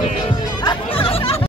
Thank you.